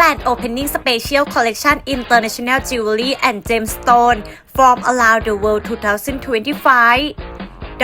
and opening special collection international jewelry and gemstone from around the world 2025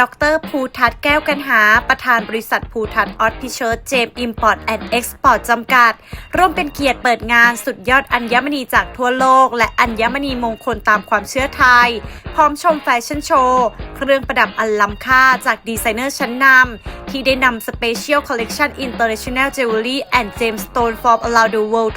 ดรภูทัศแก้วกันหา ประธานบริษัทภูทัศออ t พิเชิร์ตเจมอิมพอร์ตแอนด์เอ็กซ์พอร์ตจำกัด ร่วมเป็นเกียรติเปิดงานสุดยอดอัญมณีจากทั่วโลก และอัญมณีมงคลตามความเชื่อไทย พร้อมชมแฟชั่นโชว์ เครื่องประดับอันล้ำค่าจากดีไซเนอร์ชั้นนำที่ได้นำ Special Collection International Jewelry and Gemstone from Around the World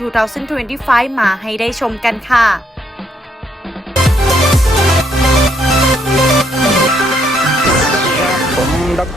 2025 มาให้ได้ชมกันค่ะ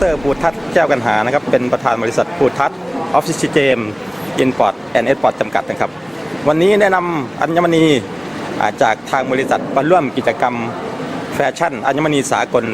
ดรบูทัศน์แก้วกันหานะครับ เป็นประธานบริษัทบูทัศน์ออฟฟิศเจมอินพอร์ตแอนด์เอ็กพอร์ตจำกัดนะครับ วันนี้แนะนำอัญมณีาจากทางบริษัทมาร่วมกิจกรรมแฟชั่น อัญมณีสากล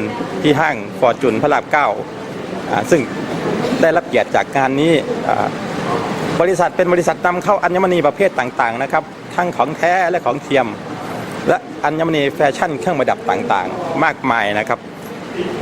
ที่ห้างฟอร์จูนพระรามเก้าซึ่งได้รับเกียรติจากงานนี้บริษัทเป็นบริษัทนำเข้าอัญมณีประเภทต่างๆนะครับ ทั้งของแท้และของเทียม และอัญมณีแฟชั่นเครื่องประดับต่างๆ มากมายนะครับ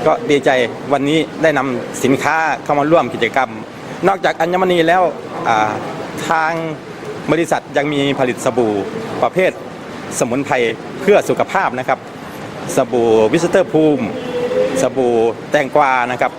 ก็ดีใจวันนี้ได้นำสินค้าเข้ามาร่วมกิจกรรม นอกจากอัญมณีแล้วทางบริษัทยังมีผลิตสบู่ประเภทสมุนไพรเพื่อสุขภาพนะครับ สบู่วิสเตอร์ภูมิ สบู่แตงกวานะครับ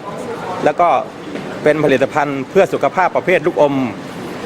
แล้วก็เป็นผลิตภัณฑ์เพื่อสุขภาพประเภทลูกอม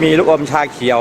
มีลูกอมชาเขียว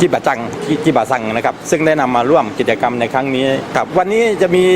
จิบะจังจิบะซังนะครับ ซึ่งได้นำมาร่วมกิจกรรมในครั้งนี้ครับ วันนี้จะมี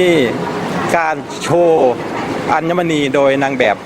การโชว์ อัญมณีโดยนางแบบ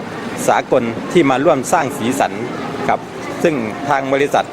สากลที่มาร่วมสร้างสีสันครับ ซึ่งทางบริษัท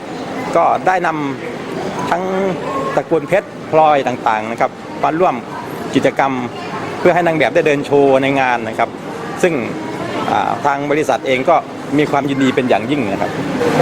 ก็ได้นำทั้งตระกูลเพชรพลอยต่างๆนะครับมาร่วมกิจกรรมเพื่อให้นางแบบได้เดินโชว์ในงานนะครับ ซึ่งทางบริษัทเองก็มีความยินดีเป็นอย่างยิ่งนะครับ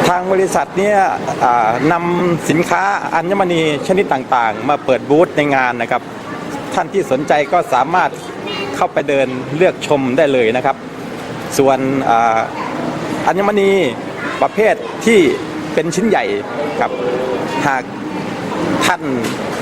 ทางบริษัทเนี่ยนำสินค้าอัญมณีชนิดต่างๆ มาเปิดบูธในงานนะครับ ท่านที่สนใจก็สามารถ เข้าไปเดินเลือกชมได้เลยนะครับ ส่วนอ,อัญมณีประเภทที่เป็นชิ้นใหญ่ครับหากท่าน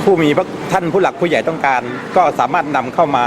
ผู้มีพระท่านผู้หลักผู้ใหญ่ต้องการ ก็สามารถนำเข้ามา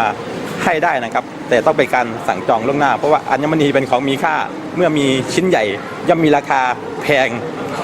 ให้ได้นะครับ แต่ต้องเป็นการสั่งจองล่วงหน้า เพราะว่าอัญมณีเป็นของมีค่าเมื่อมีชิ้นใหญ่ ย่อมมีราคาแพง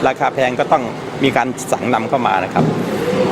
ราคาแพงก็ต้องมีการสั่งนำเข้ามานะครับ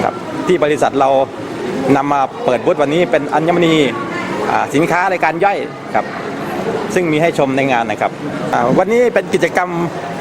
ครับ ที่บริษัทเรานำมาเปิดบูธวันนี้เป็นอัญมณี สินค้ารายการย่อยครับ ซึ่งมีให้ชมในงานนะครับวันนี้เป็นกิจกรรม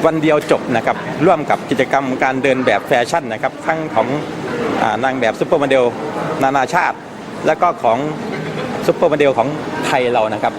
วันเดียวจบนะครับ ร่วมกับกิจกรรมการเดินแบบแฟชั่นนะครับทั้งของอานางแบบซุปเปอร์โมเดลนานาชาติ และก็ของซุปเปอร์โมเดลของไทยเรานะครับ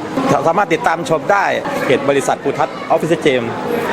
สามารถติดตามชมได้เพจบริษัทปูทัศน์ออฟฟิศเจม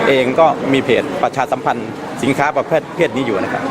เองก็มีเพจประชาสัมพันธ์สินค้าประเภทเพศนี้อยู่นะครับ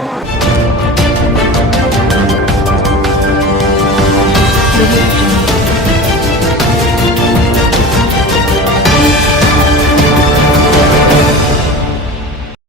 Audio